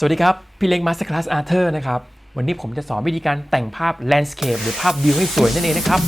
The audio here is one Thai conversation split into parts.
สวัสดีครับ พี่เล็ก Masterclass Arthur นะครับ วันนี้ผมจะสอนวิธีการแต่งภาพ Landscape หรือภาพวิวให้สวยนั่นเองนะครับ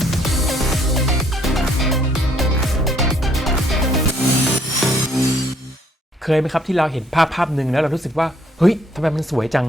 เคยไหมครับที่เราเห็นภาพภาพหนึ่งแล้วเรารู้สึกว่า เฮ้ยทำไมมันสวยจัง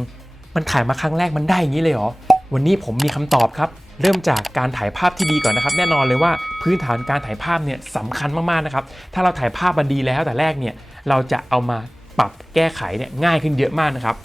มันถ่ายมาครั้งแรกมันได้อย่างนี้เลยเหรอ วันนี้ผมมีคำตอบครับ เริ่มจากการถ่ายภาพที่ดีก่อนนะครับ แน่นอนเลยว่าพื้นฐานการถ่ายภาพเนี่ยสำคัญมากๆนะครับ ถ้าเราถ่ายภาพมาดีแล้วแต่แรกเนี่ย เราจะเอามา ปรับแก้ไขเนี่ยง่ายขึ้นเยอะมากนะครับ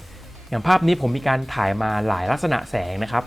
อย่างภาพนี้ผมมีการถ่ายมาหลายลักษณะแสงนะครับ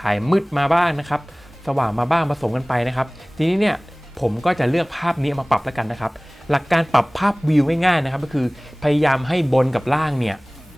ถ่ายมืดมาบ้างนะครับ สว่างมาบ้างผสมกันไปนะครับ ทีนี้เนี่ยผมก็จะเลือกภาพนี้มาปรับแล้วกันนะครับ หลักการปรับภาพวิวง่ายๆนะครับ ก็คือพยายามให้บนกับล่างเนี่ย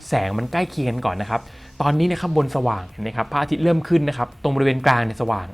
แสงมันใกล้เคียงกันก่อนนะครับ ตอนนี้เนะครับบนสว่างเห็นไหมครับพระอาทิตย์เริ่มขึ้นนะครับ ตรงบริเวณกลางเนี่ยสว่าง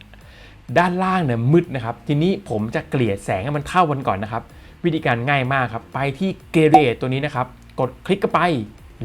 ด้านล่างเนี่ยมืดนะครับ ทีนี้ผมจะเกลี่ยแสงให้มันเท่ากันก่อนนะครับ วิธีการง่ายมากครับ ไปที่ Gradient ตัวนี้นะครับ กดคลิกเข้าไป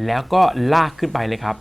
แล้วก็ลากขึ้นไปเลยครับ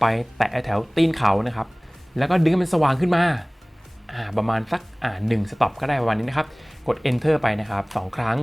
ไปแตะแถวตีนเขานะครับ แล้วก็ดึงให้มันสว่างขึ้นมาอ่าประมาณสักอ่าหนึ่งสต็อปก็ได้ประมาณนี้นะครับ กด Enter ไปนะครับสองครั้ง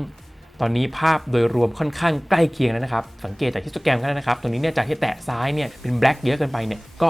ตอนนี้ภาพโดยรวมค่อนข้างใกล้เคียงแล้วนะครับ สังเกตจากฮิสโตแกรมก็ได้นะครับ ตรงนี้เนี่ยจากที่แตะซ้ายเนี่ยเป็นแบล็กเยอะเกินไปเนี่ย ก็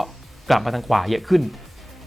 กลับมาทางขวาเยอะขึ้น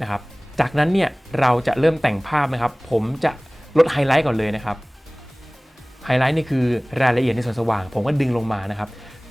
นะครับ จากนั้นเนี่ยเราจะเริ่มแต่งภาพนะครับ ผมจะลดไฮไลท์ก่อนเลยนะครับ ไฮไลท์นี่คือรายละเอียดในส่วนสว่าง ผมก็ดึงลงมานะครับ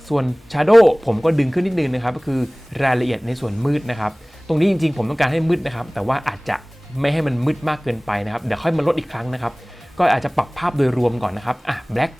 ส่วน Shadow ผมก็ดึงขึ้นนิดนึงนะครับ ก็คือรายละเอียดในส่วนมืดนะครับ ตรงนี้จริง ๆ ผมต้องการให้มืดนะครับ แต่ว่าอาจจะไม่ให้มันมืดมากเกินไปนะครับ เดี๋ยวค่อยมาลดอีกครั้งนะครับ ก็อาจจะปรับภาพโดยรวมก่อนนะครับ อะ black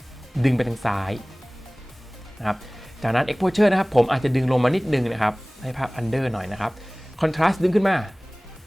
ดึงไปทางซ้ายนะครับ จากนั้น exposure นะครับ ผมอาจจะดึงลงมานิดนึงนะครับ ให้ภาพ under หน่อยนะครับ contrast ดึงขึ้นมา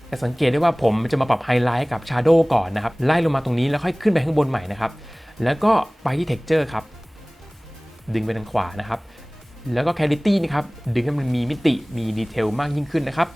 แต่สังเกตได้ว่าผมจะมาปรับไฮไลท์กับ Shadow ก่อนนะครับ ไล่ลงมาตรงนี้แล้วค่อยขึ้นไปข้างบนใหม่นะครับแล้วก็ไปที่ Texture ครับ ดึงไปทางขวานะครับ แล้วก็ Clarity นะครับ ดึงให้มันมีมิติ มีดีเทลมากยิ่งขึ้นนะครับ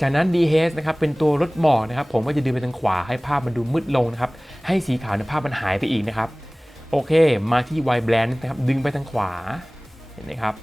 จากนั้น d h e นะครับ เป็นตัวลดหมอกนะครับ ผมก็จะดึงไปทางขวาให้ภาพมันดูมืดลงนะครับ ให้สีขาวในภาพมันหายไปอีกนะครับ โอเค มาที่ White blend นะครับ ดึงไปทางขวา เห็นไหมครับ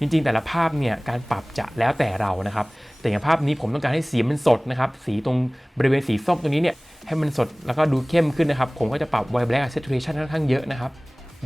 จริงๆ แต่ละภาพเนี่ยการปรับจะแล้วแต่เรานะครับ แต่อย่างภาพนี้ผมต้องการให้สีมันสดนะครับ สีตรงบริเวณสีส้มตรงนี้เนี่ยให้มันสดแล้วก็ดูเข้มขึ้นนะครับ ผมก็จะปรับ White Black Saturation ค่อนข้างเยอะนะครับ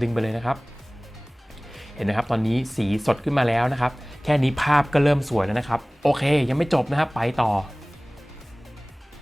ดึงไปเลยนะครับ เห็นนะครับตอนนี้สีสดขึ้นมาแล้วนะครับ แค่นี้ภาพก็เริ่มสวยแล้วนะครับ โอเค ยังไม่จบนะครับไปต่อ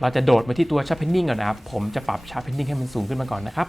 เราจะโดดมาที่ตัว sharpening ก่อนนะครับ ผมจะปรับ sharpening ให้มันสูงขึ้นมาก่อนนะครับ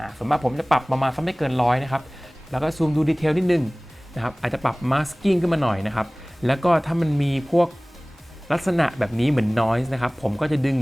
อ่าส่วนมากผมจะปรับประมาณสักไม่เกินร้อยนะครับ แล้วก็ซูมดูดีเทลนิดนึง นะครับอาจจะปรับ masking ขึ้นมาหน่อยนะครับแล้วก็ถ้ามันมีพวกลักษณะแบบนี้เหมือน noise นะครับ ผมก็จะดึง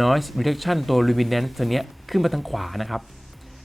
noise reduction ตัว luminance ตัวเนี้ยขึ้นมาทางขวานะครับ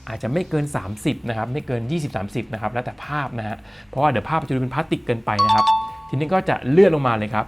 อาจจะไม่เกิน 30 นะครับ ไม่เกิน 20-30 นะครับ แล้วแต่ภาพนะฮะ เพราะว่าเดี๋ยวภาพจะดูเป็นพลาสติกเกินไปนะครับ ทีนี้ก็จะเลื่อนลงมาเลยครับ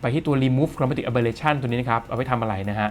ไปที่ตัว remove chromatic aberration ตัวนี้นะครับ เอาไว้ทำอะไรนะฮะ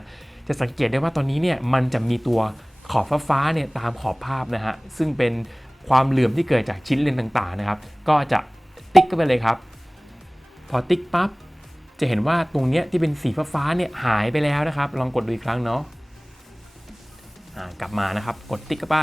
จะสังเกตได้ว่าตอนนี้เนี่ย มันจะมีตัวขอบฟ้าๆเนี่ยตามขอบภาพนะฮะ ซึ่งเป็น ความเหลื่อมที่เกิดจากชิ้นเลนต่างๆนะครับ ก็จะติ๊กเข้าไปเลยครับ พอติ๊กปั๊บจะเห็นว่าตรงเนี้ยที่เป็นสีฟ้าๆเนี่ยหายไปแล้วนะครับ ลองกดดูอีกครั้งเนาะกลับมานะครับ กดติ๊กเข้าไป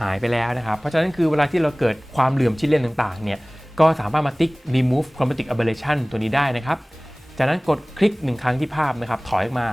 หายไปแล้วนะครับ เพราะฉะนั้นคือเวลาที่เราเกิดความเหลื่อมชิ้นเลนต่างๆเนี่ยก็สามารถมาติ๊ก remove chromatic aberration ตัวนี้ได้นะครับ จากนั้นกดคลิกหนึ่งครั้งที่ภาพนะครับ ถอยออกมา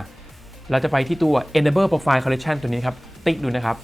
เราจะไปที่ตัว enable profile correction ตัวนี้ครับ ติ๊กดูนะครับ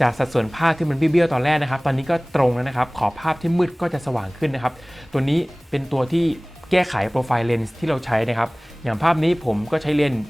จากสัดส่วนภาพที่มันเบี้ยวๆตอนแรกนะครับ ตอนนี้ก็ตรงแล้วนะครับ ขอบภาพที่มืดก็จะสว่างขึ้นนะครับ ตัวนี้เป็นตัวที่แก้ไขโปรไฟล์เลนส์ที่เราใช้นะครับ อย่างภาพนี้ผมก็ใช้เลนส์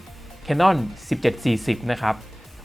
Canon 1740 นะครับ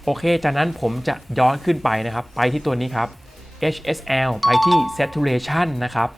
โอเค จากนั้นผมจะย้อนขึ้นไปนะครับ ไปที่ตัวนี้ครับ HSL ไปที่ saturation นะครับ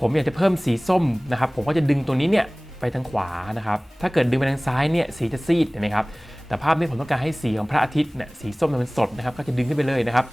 ผมอยากจะเพิ่มสีส้มนะครับ ผมก็จะดึงตัวนี้เนี่ย ไปทางขวานะครับ ถ้าเกิดดึงไปทางซ้ายเนี่ยสีจะซีดเห็นไหมครับ แต่ภาพนี้ผมต้องการให้สีของพระอาทิตย์เนี่ยสีส้มมันสดนะครับ ก็จะดึงขึ้นไปเลยนะครับ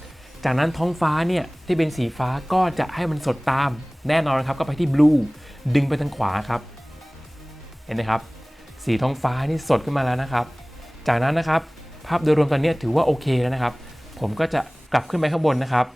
จากนั้นท้องฟ้าเนี่ยที่เป็นสีฟ้าก็จะให้มันสดตามแน่นอนครับ ก็ไปที่ blue ดึงไปทางขวาครับ เห็นไหมครับ สีท้องฟ้านี่สดขึ้นมาแล้วนะครับ จากนั้นนะครับภาพโดยรวมตอนนี้ถือว่าโอเคแล้วนะครับ ผมก็จะกลับขึ้นไปข้างบนนะครับ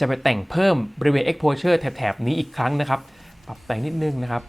จะไปแต่งเพิ่มบริเวณ exposure แถบๆนี้อีกครั้งนะครับ ปรับแต่งนิดนึงนะครับ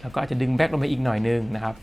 แล้วก็อาจจะดึงแบ็กลงมาอีกหน่อยนึงนะครับ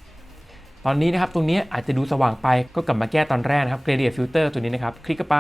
ตอนนี้นะครับตรงนี้อาจจะดูสว่างไปก็กลับมาแก้ตอนแรกนะครับ gradient filter ตัวนี้นะครับ คลิกเข้าไป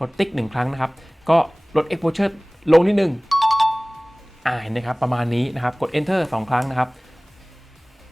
กดติ๊กหนึ่งครั้งนะครับ ก็ลด exposure ลงนิดนึงอ่าเห็นไหมครับประมาณนี้นะครับ กด enter สองครั้งนะครับ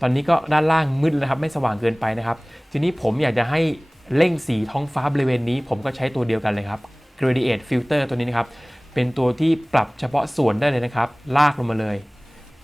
ตอนนี้ก็ด้านล่างมืดแล้วนะครับ ไม่สว่างเกินไปนะครับ ทีนี้ผมอยากจะให้เร่งสีท้องฟ้าบริเวณนี้ ผมก็ใช้ตัวเดียวกันเลยครับ gradient filter ตัวนี้นะครับ เป็นตัวที่ปรับเฉพาะส่วนได้เลยนะครับ ลากลงมาเลย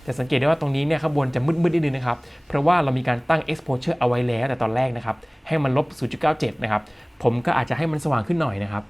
จะสังเกตได้ว่าตรงนี้เนี่ยข้างบนจะมืดๆนิดนึงนะครับ เพราะว่าเรามีการตั้ง exposure เอาไว้แล้วแต่ตอนแรกนะครับ ให้มันลบ 0.97 นะครับ ผมก็อาจจะให้มันสว่างขึ้นหน่อยนะครับ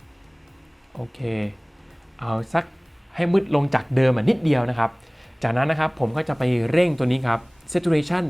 โอเค เอาสักให้มืดลงจากเดิมนิดเดียวนะครับ จากนั้นนะครับผมก็จะไปเร่งตัวนี้ครับ saturation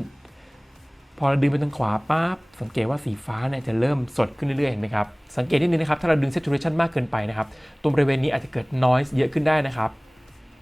พอเราดึงไปทางขวาปั๊บสังเกตว่าสีฟ้าเนี่ยจะเริ่มสดขึ้นเรื่อยๆเห็นไหมครับ สังเกตนิดนึงนะครับ ถ้าเราดึง saturation มากเกินไปนะครับ ตรงบริเวณนี้อาจจะเกิด noise เยอะขึ้นได้นะครับ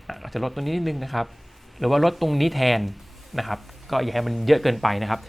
อะเราจะลดตัวนี้นิดนึงนะครับ หรือว่าลดตรงนี้แทนนะครับ ก็อย่าให้มันเยอะเกินไปนะครับ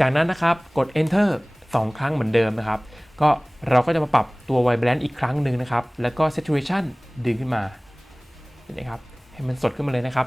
จากนั้นนะครับกด enter 2 ครั้งเหมือนเดิมนะครับ ก็เราก็จะมาปรับตัว vibrance อีกครั้งหนึ่งนะครับ แล้วก็ saturation ดึงขึ้นมาเห็นไหมครับให้มันสดขึ้นมาเลยนะครับ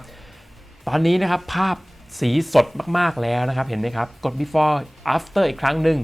ตอนนี้นะครับภาพสีสดมากๆแล้วนะครับ เห็นไหมครับ กด before after อีกครั้งหนึ่ง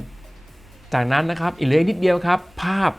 จากนั้นนะครับอีกเหลืออกนิดเดียวครับ ภาพ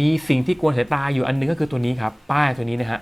มีสิ่งที่กวนสายตาอยู่อันหนึงก็คือตัวนี้ครับ ป้ายตัวนี้นะฮะ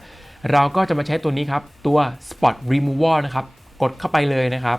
เราก็จะมาใช้ตัวนี้ครับ ตัว spot removal นะครับ กดเข้าไปเลยนะครับ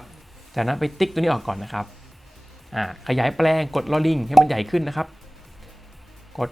จากนั้นไปติ๊กตัวนี้ออกก่อนนะครับ ขยายแปลงกดลอลิงให้มันใหญ่ขึ้นนะครับ กด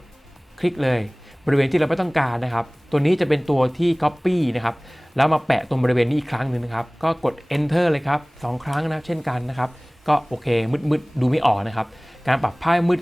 คลิกเลย บริเวณที่เราไม่ต้องการนะครับ ตัวนี้จะเป็นตัวที่ copy นะครับ แล้วมาแปะตรงบริเวณนี้อีกครั้งหนึ่งนะครับ ก็กด enter เลยครับสองครั้งนะครับ เช่นกันนะครับ ก็โอเคมืดๆดูไม่ออกนะครับ การปรับผ้าให้มืด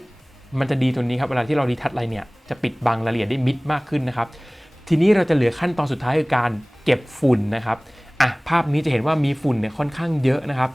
มันจะดีตัวนี้ครับ เวลาที่เรารีทัชอะไรเนี่ย จะปิดบังรายละเอียดได้มิดมากขึ้นนะครับ ทีนี้เราจะเหลือขั้นตอนสุดท้ายคือการเก็บฝุ่นนะครับอะภาพนี้จะเห็นว่ามีฝุ่นเนี่ยค่อนข้างเยอะนะครับ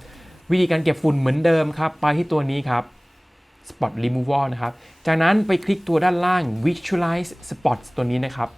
วิธีการเก็บฝุ่นเหมือนเดิมครับ ไปที่ตัวนี้ครับ spot removal นะครับ จากนั้นไปคลิกตัวด้านล่าง visualize spots ตัวนี้นะครับ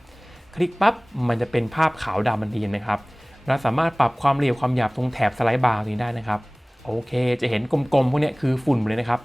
คลิกปั๊บมันจะเป็นภาพขาวดำมันดีนะครับ เราสามารถปรับความละเอียดความหยาบตรงแถบสไลด์บาร์ตรงนี้ได้นะครับ โอเค จะเห็นกลมๆพวกนี้คือฝุ่นเลยนะครับ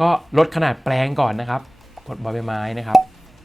ก็ลดขนาดแปลงก่อนนะครับ กดบอใบไม้นะครับ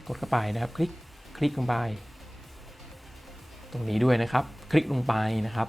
กดเข้าไปนะครับ คลิก คลิกลงไป ตรงนี้ด้วยนะครับ คลิกลงไปนะครับ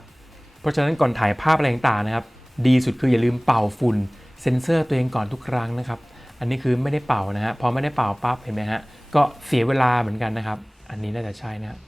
เพราะฉะนั้นก่อนถ่ายภาพอะไรต่างๆนะครับ ดีสุดคืออย่าลืมเป่าฝุ่นเซ็นเซอร์ตัวเองก่อนทุกครั้งนะครับ อันนี้คือไม่ได้เป่านะฮะพอไม่ได้เป่าปั๊บเห็นไหมฮะก็เสียเวลาเหมือนกันนะครับ อันนี้น่าจะใช่นะครับ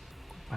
ไป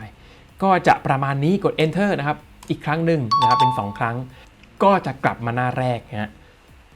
ก็จะประมาณนี้กด enter นะครับอีกครั้งหนึ่งนะครับเป็น 2 ครั้ง ก็จะกลับมาหน้าแรกนะฮะ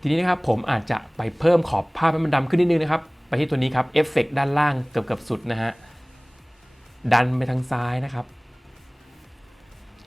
ทีนี้นะครับผมอาจจะไปเพิ่มขอบภาพให้มันดำขึ้นนิดนึงนะครับ ไปที่ตัวนี้ครับเอฟเฟกด้านล่างเกือบกับสุดนะฮะดันไปทางซ้ายนะครับ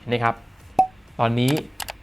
นไหมครับ ตอนนี้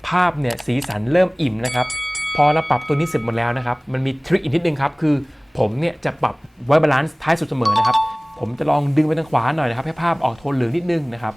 ภาพเนี่ยสีสันเริ่มอิ่มนะครับ พอเราปรับตัวนี้เสร็จหมดแล้วนะครับ มันมีทริคอีกนิดนึงครับ คือผมเนี่ยจะปรับไว้บาลานซ์ท้ายสุดเสมอนะครับ ผมจะลองดึงไปทางขวาหน่อยนะครับ ให้ภาพออกโทนเหลืองนิดนึงนะครับ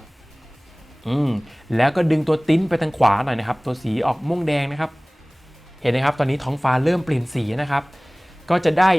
อืม แล้วก็ดึงตัวติ้นไปทางขวาหน่อยนะครับ ตัวสีออกม่วงแดงนะครับ เห็นไหมครับ ตอนนี้ท้องฟ้าเริ่มเปลี่ยนสีนะครับ ก็จะได้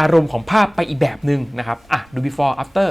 อารมณ์ของภาพไปอีกแบบหนึ่งนะครับ อะ ดู before after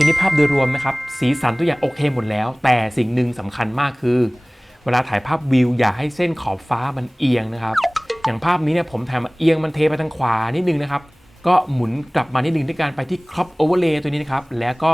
ทีนี้ภาพโดยรวมนะครับ สีสันทุกอย่างโอเคหมดแล้ว แต่สิ่งหนึ่งสำคัญมากคือ เวลาถ่ายภาพวิว อย่าให้เส้นขอบฟ้ามันเอียงนะครับ อย่างภาพนี้เนี่ยผมถ่ายมาเอียงมันเทไปทางขวานิดนึงนะครับ ก็หมุนกลับมานิดนึงด้วยการไปที่ crop overlay ตัวนี้นะครับ แล้วก็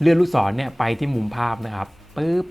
เลื่อนลูกศรเนี่ยไปที่มุมภาพนะครับปึ๊บ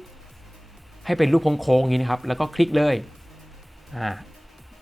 ให้เป็นรูปโค้งๆอย่างนี้นะครับ แล้วก็คลิกเลยอ่า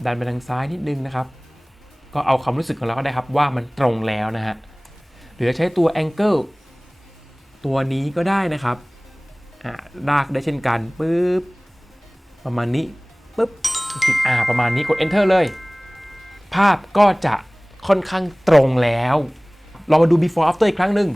ดันไปทางซ้ายนิดนึงนะครับ ก็เอาความรู้สึกของเราก็ได้ครับว่ามันตรงแล้วนะฮะหรือใช้ตัว angle ตัวนี้ก็ได้นะครับลากได้เช่นกันปึ๊บประมาณนี้ปึ๊บอ่าประมาณนี้กด enter เลย ภาพก็จะค่อนข้างตรงแล้ว เรามาดู before after อีกครั้งหนึ่ง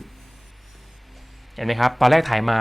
เห็นไหมครับ ตอนแรกถ่ายมา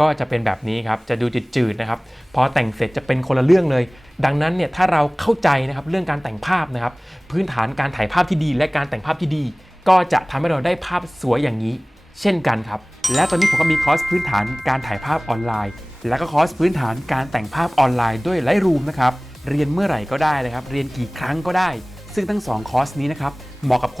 ก็จะเป็นแบบนี้ครับ จะดูจืดๆนะครับ พอแต่งเสร็จจะเป็นคนละเรื่องเลย ดังนั้นเนี่ยถ้าเราเข้าใจนะครับเรื่องการแต่งภาพนะครับ พื้นฐานการถ่ายภาพที่ดี และการแต่งภาพที่ดี ก็จะทำให้เราได้ภาพสวยอย่างนี้ เช่นกันครับ และตอนนี้ผมก็มีคอร์สพื้นฐานการถ่ายภาพออนไลน์ และก็คอร์สพื้นฐานการแต่งภาพออนไลน์ด้วย Lightroom นะครับเรียนเมื่อไหร่ก็ได้นะครับ เรียนกี่ครั้งก็ได้ ซึ่งทั้ง 2 คอร์สนี้นะครับเหมาะกับค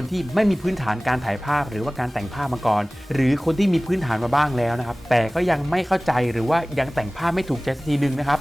นที่ไม่มีพื้นฐานการถ่ายภาพ หรือว่าการแต่งภาพมาก่อน หรือคนที่มีพื้นฐานมาบ้างแล้วนะครับ แต่ก็ยังไม่เข้าใจหรือว่ายังแต่งภาพไม่ถูกใจสักทีนึงนะครับ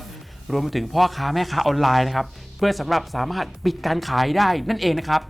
รวมไปถึงพ่อค้าแม่ค้าออนไลน์นะครับ เพื่อสำหรับสามารถปิดการขายได้นั่นเองนะครับ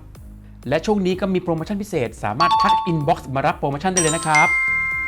และช่วงนี้ก็มีโปรโมชั่นพิเศษ สามารถทักอินบ็อกซ์มารับโปรโมชั่นได้เลยนะครับ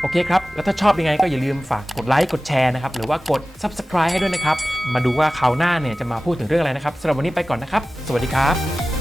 โอเคครับ แล้วถ้าชอบยังไงก็อย่าลืมฝากกดไลค์กดแชร์นะครับ หรือว่ากด Subscribe ให้ด้วยนะครับ มาดูว่าคราวหน้าเนี่ยจะมาพูดถึงเรื่องอะไรนะครับสำหรับวันนี้ไปก่อนนะครับ สวัสดีครับ